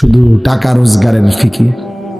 শুধু টাকা রোজগারের ফিকির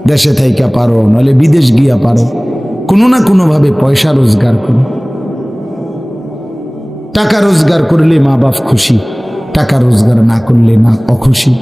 দেশে থাইকা পারো নলে বিদেশ গিয়া পারো। কোনো না কোনোভাবে পয়সা রোজগার করো। টাকা রোজগার করলে মা বাপ খুশি, টাকা রোজগার না করলে না অখুশি।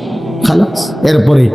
খালাস, এরপরে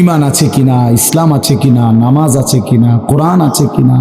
ইমান আছে কিনা, ইসলাম আছে কিনা, নামাজ আছে কিনা, কোরআন আছে কিনা,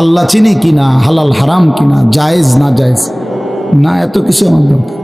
আল্লাহ চিনে কিনা, হালাল হারাম কিনা, জায়েজ না জায়েজ, না এত কিছু আমার দরকার।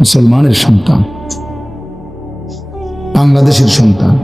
মুসলমানের সন্তান, বাংলাদেশের সন্তান।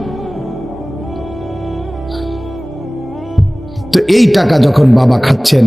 তো এই টাকা যখন বাবা খাচ্ছেন,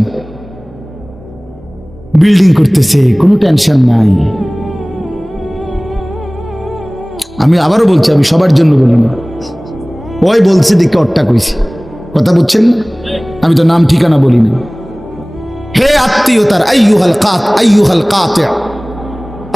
বিল্ডিং করতেছে, কোনো টেনশন নাই। আমি আবারও বলছি, আমি সবার জন্য বলি না। ওই বলছে, দেখে অট্টা কইছি। কথা বুঝছেন? আমি তো নাম ঠিকানা বলি না। হে আত্মীয়তার, আইয়ুহাল কাত, আইয়ুহাল কাতে।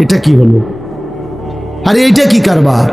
এটা কি হলো? আরে এটা কি কারবার?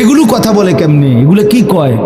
এগুলো কথা বলে কেমনে? এগুলো কি কয়?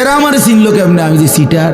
এরা আমার চিনলো কেমনে? আমি যে সিটার।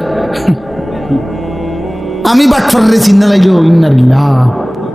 আমি বাটফারে চিন্তা লাগল ইন্নারিল্লাহ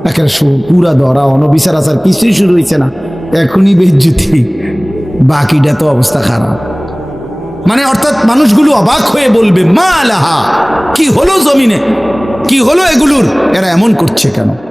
একের পুরা ধরা, অনবিচার আচার কিছুই শুরু হয়েছে না। এখনই বেজ্জুতি। বাকিটা তো অবস্থা খারাপ। মানে অর্থাৎ মানুষগুলো অবাক হয়ে বলবে, মা আলাহা কি হলো জমিনে? কি হলো এগুলোর? এরা এমন করছে কেন?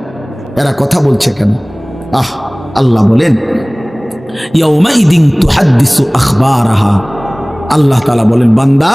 এরা কথা বলছে কেন? আহ, আল্লাহ বলেন আল্লাহ তালা বলেন, বান্দা,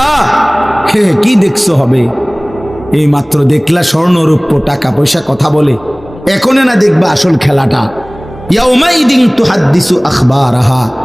হে, কি দেখছ হবে? এই মাত্র দেখলা স্বর্ণ রূপ্য টাকা পয়সা কথা বলে। এখনে না দেখবা আসল খেলাটা। ইয়াউমাইদিন তুহাদ্দিসু আখবারাহা।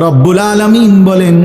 রব্বুল আলামিন বলেন,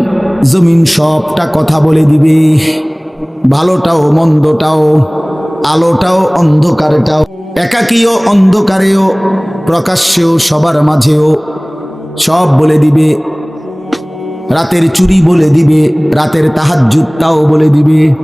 জমিন সবটা কথা বলে দিবে। ভালোটাও, মন্দটাও, আলোটাও, অন্ধকারটাও একাকীয় অন্ধকারেও, প্রকাশ্যেও, সবার মাঝেও সব বলে দিবে। রাতের চুরি বলে দিবে, রাতের তাহাজুত্তাও বলে দিবে।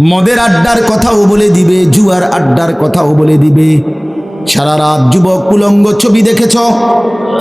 মদের আড্ডার কথাও বলে দিবে, জুয়ার আড্ডার কথাও বলে দিবে। সারা রাত যুবক কুলঙ্গ ছবি দেখেছ?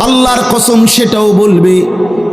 আল্লাহর কসম সেটাও বলবে।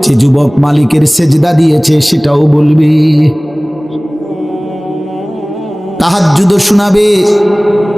যে যুবক মালিকের সেজদা দিয়েছে সেটাও বলবে। তাহাজ্জুদও শোনাবে।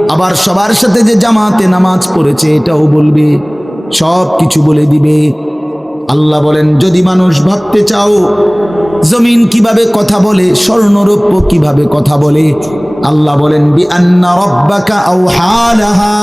আবার সবার সাথে যে জামাতে নামাজ পড়েছে এটাও বলবে। সব কিছু বলে দিবে। আল্লাহ বলেন, যদি মানুষ ভাবতে চাও জমিন কিভাবে কথা বলে স্বর্ণরৌপ্য কিভাবে কথা বলে আল্লাহ বলেন বি আন্না রব্বাকা আওহালাহা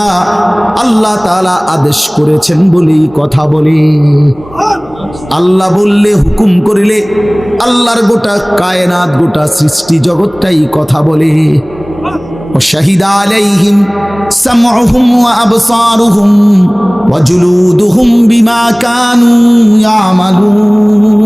আল্লাহ তাআলা আদেশ করেছেন বলেই কথা বলে আল্লাহ বললে হুকুম করিলে আল্লাহর গোটা কায়নাত গোটা সৃষ্টি জগৎটাই কথা বলে وشهد عليهم سمعهم وأبصارهم وجلودهم بما كانوا يعملون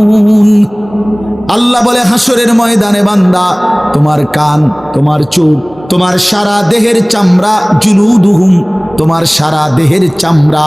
আল্লাহ বলে, হাসরের ময়দানে বান্দা, তোমার কান, তোমার চোখ, তোমার সারা দেহের চামড়া, জুলুদুহুম, তোমার সারা দেহের চামড়া,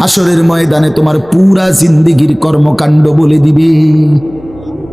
হাসরের ময়দানে তোমার পুরা জিন্দিগির কর্মকাণ্ড বলে দিবে।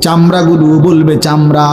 চামড়াগুলো বলবে, চামড়া,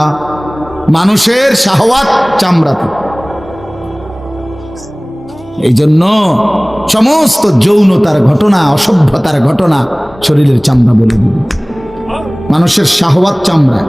মানুষের শাহওয়াত চামড়াতে। এই জন্য সমস্ত যৌনতার ঘটনা, অসভ্যতার ঘটনা শরীরের চামড়া বলে দিবে। মানুষের শাহওয়াত চামড়া।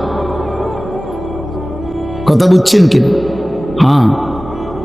কথা বুঝছেন কি হ্যাঁ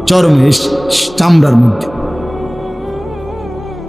চরমে চামড়ার মধ্যে।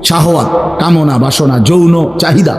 শাহওয়াত কামনা, বাসনা, যৌন চাহিদা।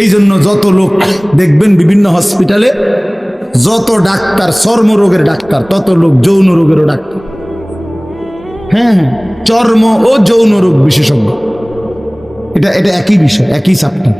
এই জন্য যত লোক দেখবেন বিভিন্ন হসপিটালে, যত ডাক্তার চর্ম রোগের ডাক্তার, তত লোক যৌন রোগেরও ডাক্তার। হ্যাঁ হ্যাঁ চর্ম ও যৌন রোগ বিশেষজ্ঞ। এটা এটা একই বিষয়, একই চাপটা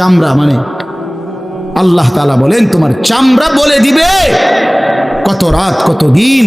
চামড়া মানে আল্লাহ তালা বলেন, তোমার চামড়া বলে দিবে। কত রাত, কত দিন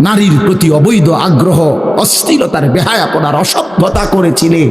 নারীর প্রতি অবৈধ আগ্রহ, অস্থিরতার বেহায়াপনার অসভ্যতা করেছিলে।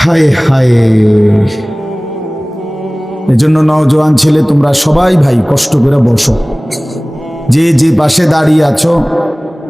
হায় হায়। এজন্য নওজোয়ান ছেলে, তোমরা সবাই ভাই কষ্ট করে বসো। যে যে পাশে দাঁড়িয়ে আছো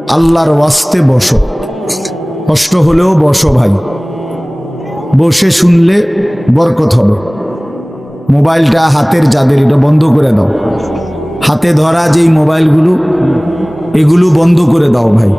আল্লাহর ওয়াস্তে বসো। কষ্ট হলেও বসো ভাই। বসে শুনলে বরকত হবে। মোবাইলটা হাতের যাদের এটা বন্ধ করে দাও। হাতে ধরা যেই মোবাইলগুলো, এগুলো বন্ধ করে দাও ভাই।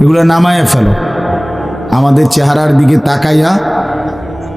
এগুলো নামায় ফেলো। আমাদের চেহারার দিকে তাকাইয়া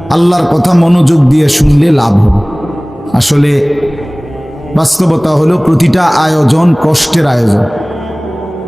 আল্লাহর কথা মনোযোগ দিয়ে শুনলে লাভ হবে। আসলে বাস্তবতা হলো প্রতিটা আয়োজন কষ্টের আয়োজন।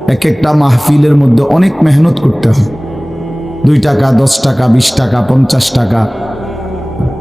এক একটা মাহফিলের মধ্যে অনেক মেহনত করতে হয়। দুই টাকা, দশ টাকা, বিশ টাকা, পঞ্চাশ টাকা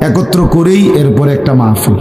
একত্র করেই এরপর একটা মাহফিল।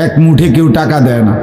এক মুঠে কেউ টাকা দেয় না।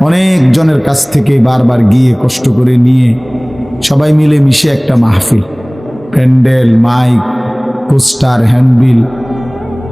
অনেক জনের কাছ থেকে বারবার গিয়ে কষ্ট করে নিয়ে সবাই মিলে মিশে একটা মাহফিল। প্যান্ডেল, মাইক, পোস্টার, হ্যান্ডবিল,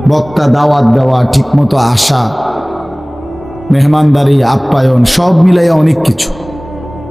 বক্তা, দাওয়াত দেওয়া, ঠিকমতো আসা, মেহমানদারি, আপ্যায়ন সব মিলাইয়া অনেক কিছু।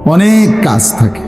অনেক কাজ থাকে,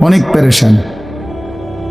অনেক পেরেশান।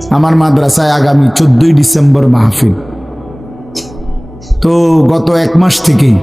আমার মাদ্রাসায় আগামী চোদ্দই ডিসেম্বর মাহফিল। তো গত এক মাস থেকেই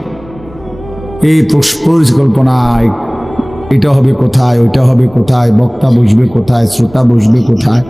এই পস- পরিকল্পনা এটা হবে কোথায়, ওইটা হবে কোথায়, বক্তা বসবে কোথায়, শ্রোতা বসবে কোথায়,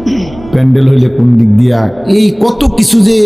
প্যান্ডেল হইলে কোন দিক দিয়া, এই কত কিছু যে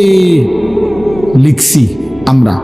লিখছি আমরা,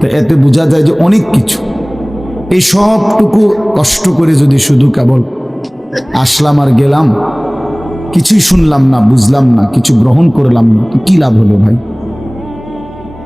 তো এতে বোঝা যায় যে অনেক কিছু। এই সবটুকু কষ্ট করে যদি শুধু কেবল আসলাম আর গেলাম, কিছুই শুনলাম না, বুঝলাম না, কিছু গ্রহণ করলাম না, তো কি লাভ হলো ভাই?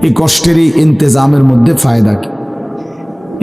এই কষ্টের এই ইন্তেজামের মধ্যে ফায়দা কি?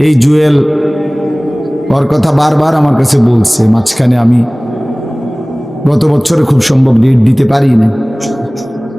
এই জুয়েল ওর কথা বারবার আমার কাছে বলছে, মাঝখানে আমি গত বছরে খুব সম্ভব ডেট দিতে পারি না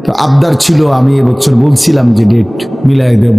তো আবদার ছিল, আমি এবছর বলছিলাম যে ডেট মিলাই দেব।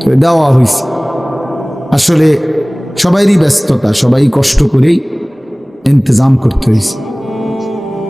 তো দেওয়া হয়েছে। আসলে সবাইরই ব্যস্ততা, সবাই কষ্ট করেই ইন্তজাম করতে হয়েছে।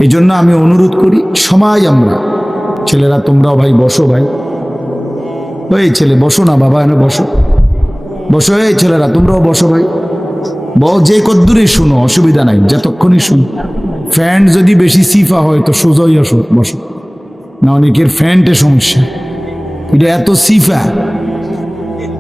এই জন্য আমি অনুরোধ করি, সবাই আমরা, ছেলেরা তোমরাও ভাই, বসো ভাই। ওই ছেলে, বসো না বাবা, এনে বসো। বসো, এই ছেলেরা, তোমরাও বসো ভাই। ব যে কদ্দুরই শুনো, অসুবিধা নাই, যতক্ষণই শুনো। ফ্যান যদি বেশি সিফা হয়, তো সোজাই আসো, বসো। না, অনেকের ফ্যান্টে সমস্যা। এটা এত সিফা।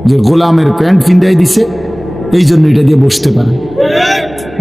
যে গোলামের প্যান্ট ফিন্দাই দিছে, এই জন্য এটা দিয়ে বসতে পারে।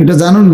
এটা জানুন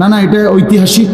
না না, এটা ঐতিহাসিক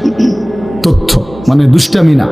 তথ্য মানে দুষ্টামি না।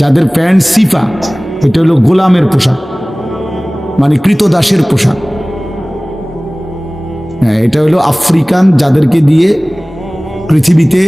যাদের প্যান্ট সিফা, এটা হলো গোলামের পোশাক মানে কৃতদাসের পোশাক। হ্যাঁ এটা হলো আফ্রিকান যাদেরকে দিয়ে পৃথিবীতে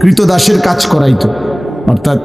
কৃতদাসের কাজ করাইতো। অর্থাৎ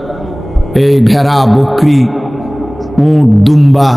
এই ভেড়া, বকরি উট, দুম্বা,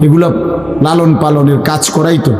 এগুলো লালন পালনের কাজ করাই তো।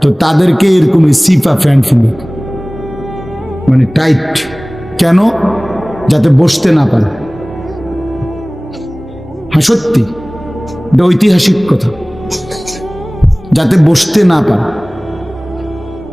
তো তাদেরকে এরকম সিফা প্যান্ট ফিলে মানে টাইট। কেন? যাতে বসতে না পারে। হ্যাঁ সত্যি। এটা ঐতিহাসিক কথা। যাতে বসতে না পারে।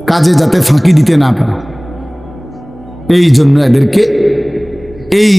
কাজে যাতে ফাঁকি দিতে না পারে। এই জন্য এদেরকে এই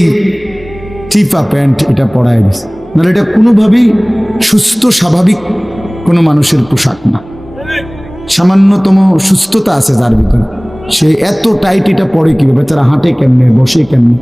চিপা প্যান্ট এটা পরায় দিছে। নাহলে এটা কোনোভাবেই সুস্থ, স্বাভাবিক কোনো মানুষের পোশাক না। সামান্যতম সুস্থতা আছে যার ভিতরে। সে এত টাইট এটা পরে কি বেচারা হাঁটে কেমনে, বসে কেমনে?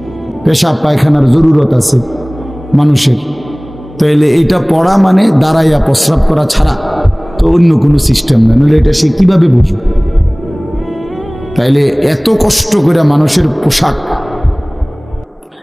পেশাব পায়খানার জরুরত আছে মানুষের। তাইলে এটা পড়া মানে দাঁড়াইয়া প্রস্রাব করা ছাড়া তো অন্য কোনো সিস্টেম না। নাহলে এটা সে কীভাবে বুঝবে? তাইলে এত কষ্ট করে মানুষের পোশাক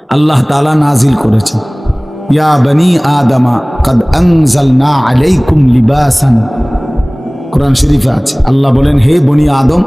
আল্লাহ তালা নাজিল করেছেন। ইয়া বনি আদমা কদ আনজালনা আলাইকুম লিবাসান কোরআন শরীফে আছে। আল্লাহ বলেন, হে বনি আদম,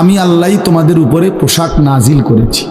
আমি আল্লাহই তোমাদের উপরে পোশাক নাজিল করেছি।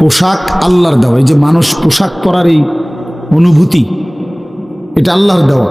পোশাক আল্লাহর দেওয়া, এই যে মানুষ পোশাক পরার এই অনুভূতি, এটা আল্লাহর দেওয়া।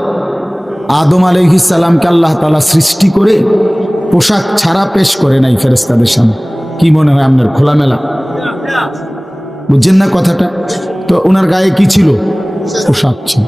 আদম আলহিসাল্লামকে আল্লাহ তালা সৃষ্টি করে পোশাক ছাড়া পেশ করে নাই ফেরেস্তাদের সামনে। কি মনে হয় আপনার খোলামেলা? বুঝছেন না কথাটা? তো ওনার গায়ে কি ছিল? পোশাক ছিল।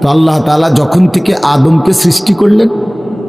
তো আল্লাহ তালা যখন থেকে আদমকে সৃষ্টি করলেন,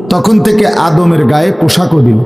তখন থেকে আদমের গায়ে পোশাকও দিল।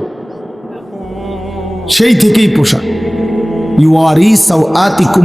সেই থেকেই পোশাক।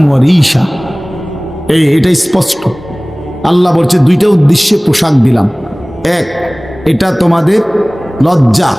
ওয়ারিশা। এই এটা স্পষ্ট। আল্লাহ বলছে, দুইটা উদ্দেশ্যে পোশাক দিলাম। এক, এটা তোমাদের লজ্জা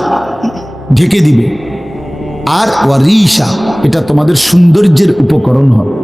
ঢেকে দিবে। আর ওয়ারিশা, এটা তোমাদের সৌন্দর্যের উপকরণ হবে।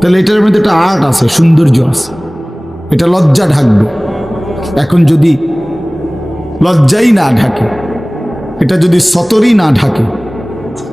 তাহলে এটার মধ্যে একটা আর্ট আছে, সৌন্দর্য আছে। এটা লজ্জা ঢাকবে। এখন যদি লজ্জাই না ঢাকে, এটা যদি সতরই না ঢাকে,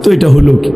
তো এটা হলো কি?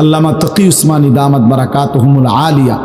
আল্লামা তকি উসমানী দামাত বারাকাত হুমুল আলিয়া।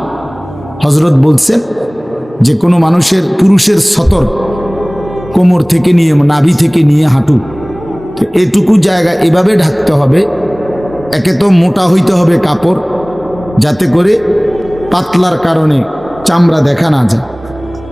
হজরত বলছেন যে, কোনো মানুষের, পুরুষের সতর কোমর থেকে নিয়ে, নাভি থেকে নিয়ে হাঁটু, তো এটুকু জায়গা এভাবে ঢাকতে হবে, একে তো মোটা হইতে হবে কাপড়, যাতে করে পাতলার কারণে চামড়া দেখা না যায়।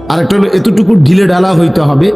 আরেকটা হলো, এতটুকু ঢিলে ঢালা হইতে হবে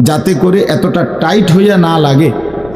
যাতে করে এতটা টাইট হইয়া না লাগে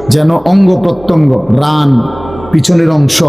যেন অঙ্গ প্রত্যঙ্গ, রান, পিছনের অংশ,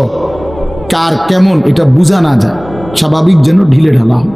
কার কেমন এটা বোঝা না যায়। স্বাভাবিক যেন ঢিলে ঢালা হয়।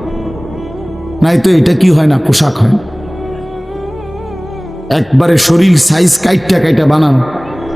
নাই তো এটা কি হয় না, পোশাক হয়। একবারে শরীর সাইজ কাইটটা কাইটা বানানো,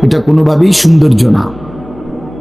এটা কোনোভাবেই সৌন্দর্য না।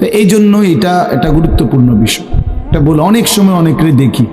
এই জন্য এটা এটা গুরুত্বপূর্ণ বিষয়। এটা বলে অনেক সময় অনেকেরই দেখি।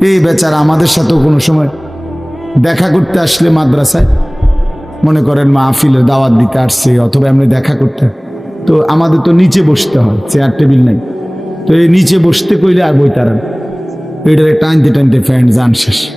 এই বেচারা আমাদের সাথেও কোনো সময় দেখা করতে আসলে মাদ্রাসায়। মনে করেন মাহফিলের দাওয়াত দিতে আসছে অথবা এমনি দেখা করতে। তো আমাদের তো নিচে বসতে হয়, চেয়ার টেবিল নাই। তো এই নিচে বসতে কইলে আর বই তারা এটারে টানতে টানতে ফ্যান যান শেষ।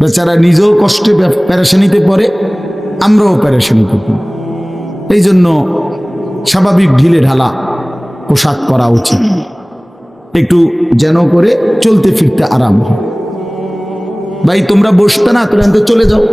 বেচারা নিজেও কষ্টে পে- পেরেশানিতে পড়ে, আমরাও পেরেশানিতে পড়ি। এই জন্য স্বাভাবিক ঢিলে ঢালা পোশাক পরা উচিত। একটু যেন করে চলতে ফিরতে আরাম হয়। ভাই, তোমরা বসতে না তোরা এখান চলে যাও।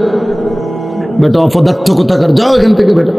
বেটা অপদার্থ কোথাকার যাও এখান থেকে বেটা।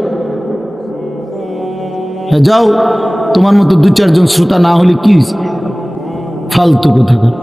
হ্যাঁ যাও। তোমার মতো দু চারজন শ্রোতা না হলে কি ফালতু কোথাকার।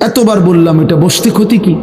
এতবার বললাম, এটা বসতে ক্ষতি কি?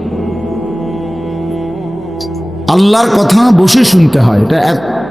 আল্লাহর কথা বসে শুনতে হয়, এটা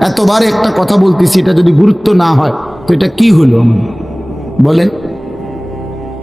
এতবার একটা কথা বলতেছি, এটা যদি গুরুত্ব না হয়, তো এটা কি হলো? বলেন।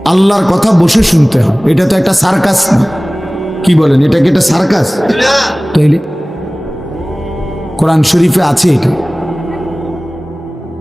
আল্লাহর কথা বসে শুনতে হয়। এটা তো একটা সার্কাস না। কি বলেন, এটা কি একটা সার্কাস? তাইলে কোরআন শরীফে আছে এটা।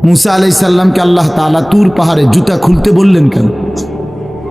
মুসা আলাইসাল্লামকে আল্লাহ তাআলা তুর পাহাড়ে জুতা খুলতে বললেন কেন?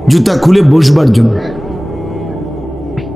জুতা খুলে বসবার জন্য।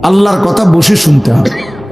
আল্লাহর কথা বসে শুনতে হয়,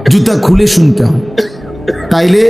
জুতা খুলে শুনতে হয়। তাইলে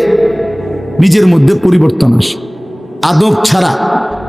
নিজের মধ্যে পরিবর্তন আসে। আদব ছাড়া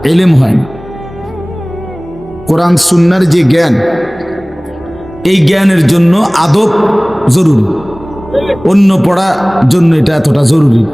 এলেম হয় না। কোরআন, সুন্নার যে জ্ঞান, এই জ্ঞানের জন্য আদব জরুরি। অন্য পড়ার জন্য এটা এতটা জরুরি।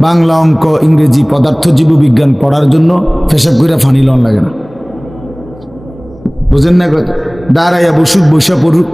বাংলা অঙ্ক, ইংরেজি পদার্থ, জীববিজ্ঞান পড়ার জন্য ফেসাব করে ফানি লন লাগে না। বুঝেন না দাঁড়াইয়া বসুক, বসে পড়ুক,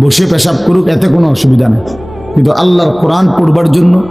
বসে পেশাব করুক, এতে কোনো অসুবিধা নেই। কিন্তু আল্লাহর কোরআন পড়বার জন্য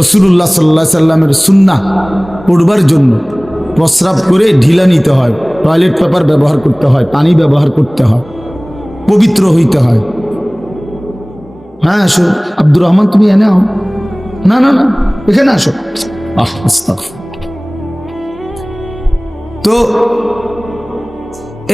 রসুল্লাহ সাল্লাহ সাল্লামের সুন্না পড়বার জন্য প্রস্রাব করে ঢিলা নিতে হয় টয়লেট পেপার ব্যবহার করতে হয়, পানি ব্যবহার করতে হয়, পবিত্র হইতে হয়। হ্যাঁ আসো। আব্দুর রহমান, তুমি এনে আও না না না, এখানে আসো। তো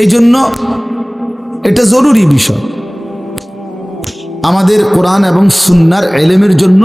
এই জন্য এটা জরুরি বিষয়। আমাদের কোরআন এবং সুন্নার এলেমের জন্য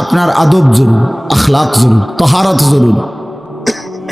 আপনার আদব জরুর, আখলাক জরুর, তহারত জরুর।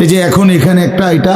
এই যে এখন এখানে একটা এটা,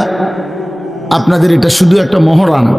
আপনাদের এটা শুধু একটা মহরানা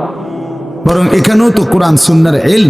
বরং এখানেও তো কোরআন সুন্নার এল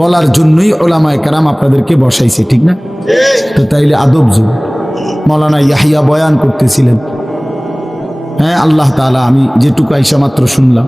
বলার জন্যই ওলামায় কারাম আপনাদেরকে বসাইছে, ঠিক না? তো তাইলে আদব জরুর। মৌলানা ইয়াহিয়া বয়ান করতেছিলেন হ্যাঁ আল্লাহ তালা আমি যেটুকু আইসা মাত্র শুনলাম,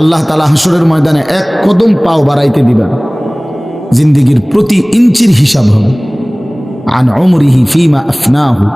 আল্লাহ তালা হাসরের ময়দানে এক কদম পাও বাড়াইতে দিবেন, জিন্দিগির প্রতি ইঞ্চির হিসাব হবে। আন অমরিহি ফিমা আফনাহু।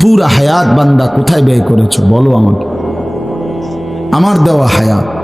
পুরা হায়াত বান্দা কোথায় ব্যয় করেছ? বলো আমাকে। আমার দেওয়া হায়াত।